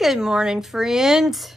Good morning, friends.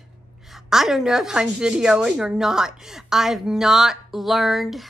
I don't know if I'm videoing or not. I have not learned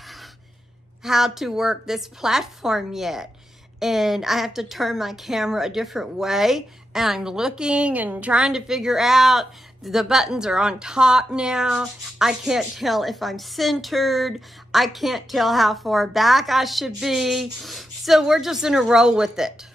how to work this platform yet. And I have to turn my camera a different way. And I'm looking and trying to figure out the buttons are on top now. I can't tell if I'm centered. I can't tell how far back I should be. So we're just gonna roll with it.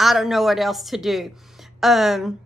I don't know what else to do. Um,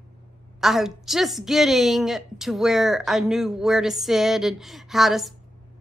I'm just getting to where I knew where to sit and how to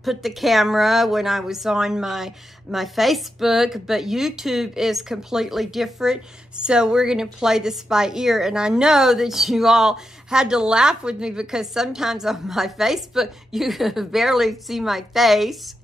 put the camera when I was on my my Facebook, but YouTube is completely different. So we're going to play this by ear. And I know that you all had to laugh with me because sometimes on my Facebook, you barely see my face.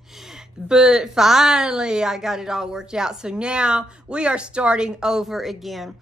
But finally, I got it all worked out. So now we are starting over again.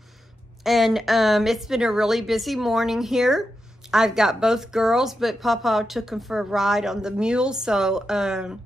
And um, it's been a really busy morning here. I've got both girls, but Papa took them for a ride on the mule, so, um,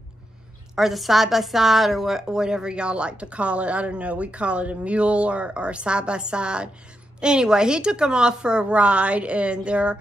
or the side-by-side, -side, or what, whatever y'all like to call it. I don't know. We call it a mule or, or side-by-side. -side. Anyway, he took them off for a ride, and they're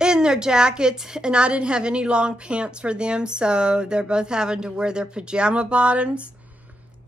in their jackets, and I didn't have any long pants for them, so they're both having to wear their pajama bottoms.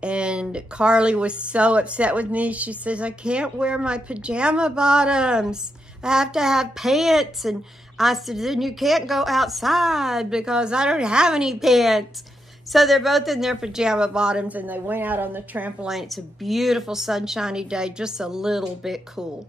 And Carly was so upset with me. She says, I can't wear my pajama bottoms. I have to have pants. And I said, then you can't go outside because I don't have any pants. So they're both in their pajama bottoms and they went out on the trampoline. It's a beautiful sunshiny day, just a little bit cool.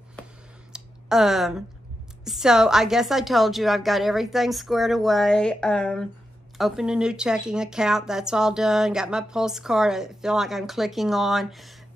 Um, so I guess I told you I've got everything squared away. Um, opened a new checking account. That's all done. Got my pulse card. I feel like I'm clicking on.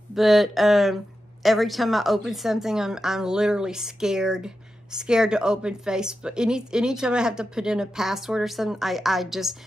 But um, every time I open something, I'm, I'm literally scared. Scared to open Facebook. Any anytime I have to put in a password or something, I, I just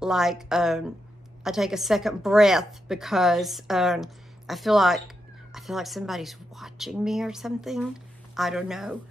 like um, I take a second breath because um, I feel like I feel like somebody's watching me or something. I don't know.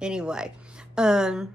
Anyway, um,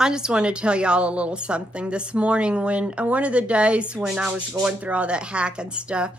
I just want to tell y'all a little something. This morning, when uh, one of the days when I was going through all that hack and stuff,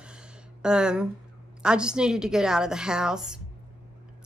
um, I just needed to get out of the house.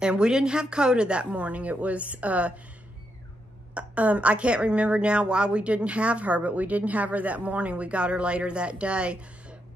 And we didn't have Coda that morning. It was, uh, um, I can't remember now why we didn't have her, but we didn't have her that morning. We got her later that day.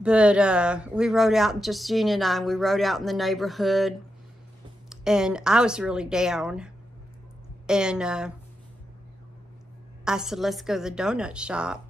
But uh, we rode out, just Gina and I, we rode out in the neighborhood. And I was really down. And uh, I said, let's go to the donut shop.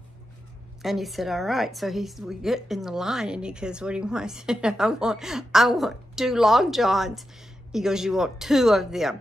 And he said, all right. So he we get in the line and he goes, what do you want? I said, I want, I want two Long Johns. He goes, you want two of them?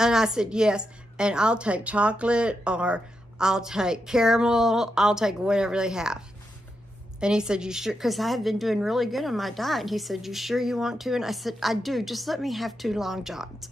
And I said, yes. And I'll take chocolate or I'll take caramel. I'll take whatever they have. And he said, you sure? Because I have been doing really good on my diet. And he said, you sure you want to? And I said, I do. Just let me have two Long Johns.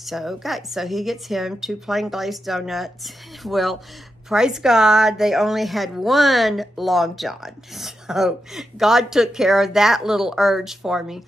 So, okay, so he gets him two plain glazed donuts. Well, praise God, they only had one Long John. So God took care of that little urge for me.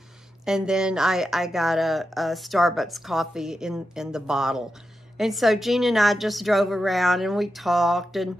And then I, I got a, a Starbucks coffee in, in the bottle. And so Gina and I just drove around and we talked and,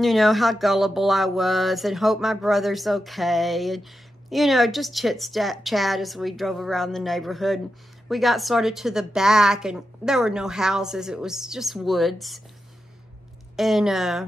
you know, how gullible I was and hope my brother's okay. And, you know, just chit chat as we drove around the neighborhood we got sort of to the back and there were no houses. It was just woods. And uh,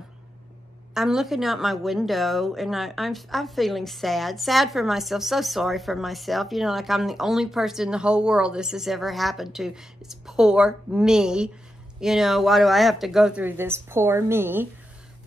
I'm looking out my window and I, I'm, I'm feeling sad. Sad for myself. So sorry for myself. You know, like I'm the only person in the whole world this has ever happened to. It's poor me. You know, why do I have to go through this? Poor me.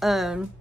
Um,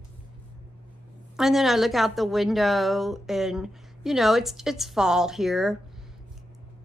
and then I look out the window and, you know, it's, it's fall here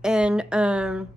and um,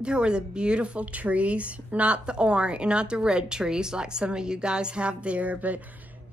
there were the beautiful trees, not the orange, not the red trees like some of you guys have there, but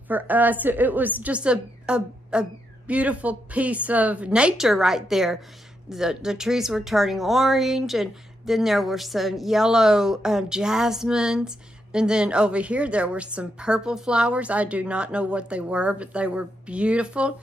for us, it was just a, a, a beautiful piece of nature right there. The, the trees were turning orange, and then there were some yellow uh, jasmines, and then over here, there were some purple flowers. I do not know what they were, but they were beautiful.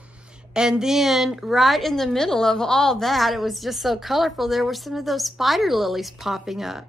And then right in the middle of all that, it was just so colorful, there were some of those spider lilies popping up.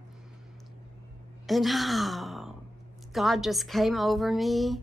And oh, God just came over me.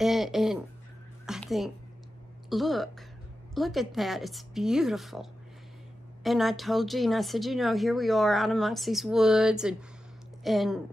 And, and I think, look, look at that. It's beautiful. and I told Gene, I said, you know, here we are out amongst these woods and, and,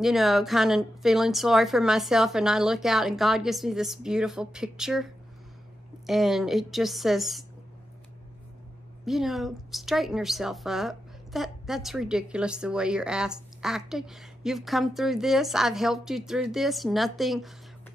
you know, kind of feeling sorry for myself. And I look out and God gives me this beautiful picture. And it just says, you know, straighten yourself up. That That's ridiculous the way you're acting. You've come through this. I've helped you through this. Nothing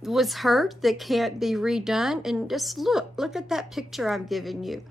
was hurt that can't be redone. And just look, look at that picture I'm giving you.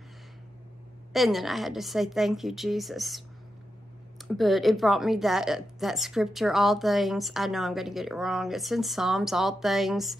And then I had to say, thank you, Jesus. But it brought me that that scripture, all things, I know I'm going to get it wrong. It's in Psalms, all things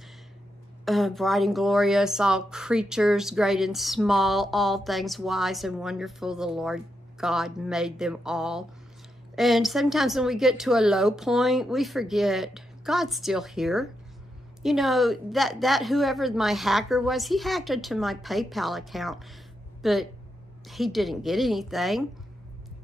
uh, bright and glorious, all creatures, great and small, all things wise and wonderful. The Lord God made them all. And sometimes when we get to a low point, we forget God's still here. You know, that, that whoever my hacker was, he hacked into my PayPal account, but he didn't get anything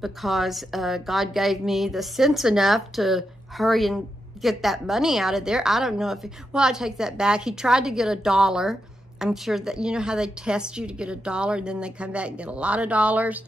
because uh, God gave me the sense enough to hurry and get that money out of there. I don't know if, he, well, I take that back. He tried to get a dollar. I'm sure that, you know how they test you to get a dollar, then they come back and get a lot of dollars.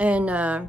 And uh,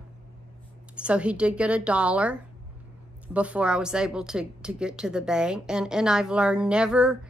so he did get a dollar before I was able to, to get to the bank. And, and I've learned never,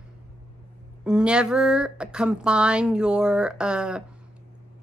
never combine your uh,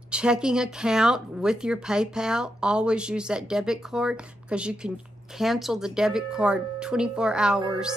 checking account with your PayPal. Always use that debit card because you can cancel the debit card 24 hours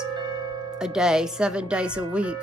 a day, seven days a week.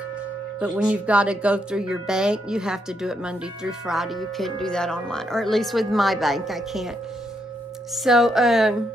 But when you've got to go through your bank, you have to do it Monday through Friday. You can't do that online, or at least with my bank, I can't. So um,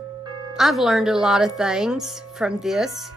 I've learned a lot of things from this.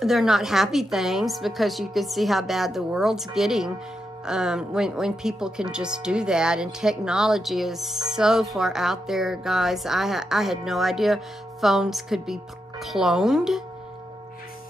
They're not happy things because you can see how bad the world's getting um, when, when people can just do that. And technology is so far out there, guys. I, ha I had no idea phones could be cloned.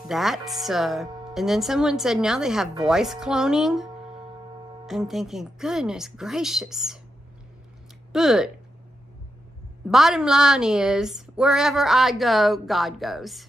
That's, uh, and then someone said now they have voice cloning. I'm thinking, goodness gracious. But bottom line is, wherever I go, God goes.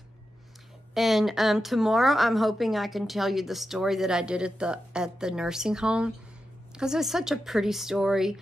And um, tomorrow, I'm hoping I can tell you the story that I did at the at the nursing home, because it's such a pretty story,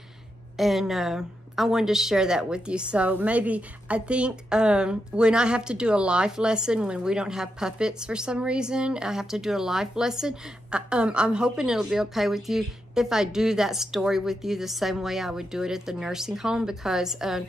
and uh, I wanted to share that with you. So maybe I think um, when I have to do a life lesson, when we don't have puppets for some reason, I have to do a life lesson. I, um, I'm hoping it'll be okay with you if I do that story with you the same way I would do it at the nursing home, because. Uh,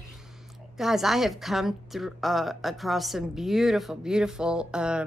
Guys, I have come through uh, across some beautiful, beautiful uh,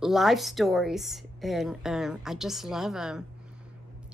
life stories, and um, I just love them.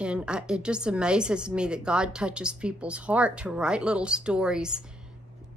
And I, it just amazes me that God touches people's heart to write little stories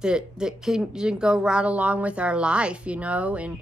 that that can, can go right along with our life, you know, and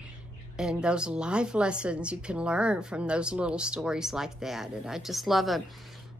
and those life lessons you can learn from those little stories like that. And I just love them.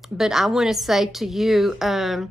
But I want to say to you, um,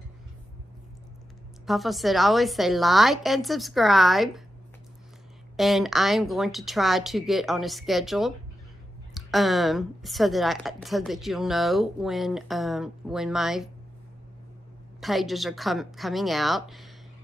Papa said, always say like and subscribe. And I'm going to try to get on a schedule um, so that I so that you'll know when um, when my pages are com coming out.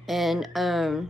And um,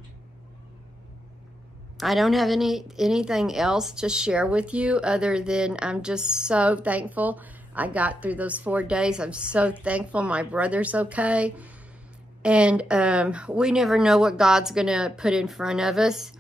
I don't have any anything else to share with you other than I'm just so thankful I got through those four days. I'm so thankful my brother's okay. And um, we never know what God's going to put in front of us,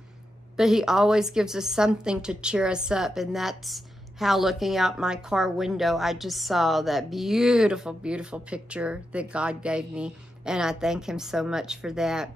but he always gives us something to cheer us up. And that's how looking out my car window, I just saw that beautiful, beautiful picture that God gave me. And I thank him so much for that.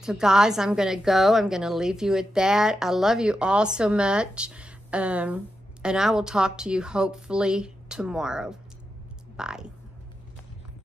So guys, I'm going to go. I'm going to leave you at that. I love you all so much. Um, and I will talk to you hopefully tomorrow. Bye.